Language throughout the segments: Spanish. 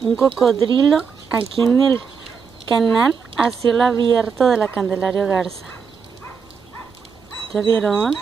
Un cocodrilo aquí en el canal a cielo abierto de la Candelario Garza. ¿Ya vieron?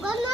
Cuando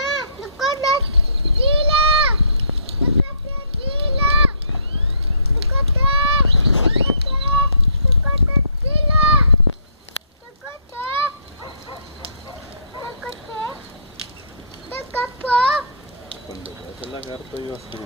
el lagarto yo así.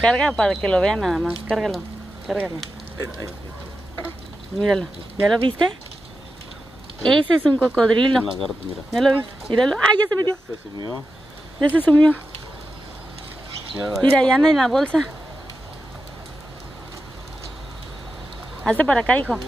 Carga para que lo vean nada más. Cárgalo. Cárgalo. Míralo. ¿Ya lo viste? Ese es un cocodrilo. Un lagarto, mira. ¿Ya lo viste? Míralo. ¡Ah, ya se metió! Se sumió. Ya se sumió. Mira, ya anda en la bolsa. Hazte para acá, hijo. Sí.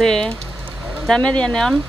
Está media neón.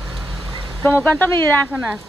¿Cómo cuánto medirá, Jonas?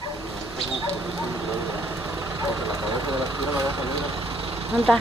¿Dónde está?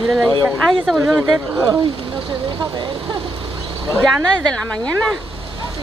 Mira. Está. volvió- Ah, ya se volvió a ya se meter. volvió a meter. Uy, no se deja ver. Ya anda desde la mañana.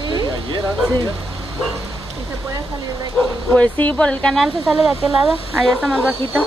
Desde ayer, ¿ah? Sí. Y se puede salir de aquí. Pues sí, por el canal se sale de aquel lado. Allá está más bajito.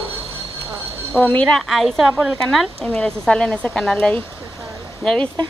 O mira, ahí se va por el canal y mira, se sale en ese canal de ahí. ¿Ya viste?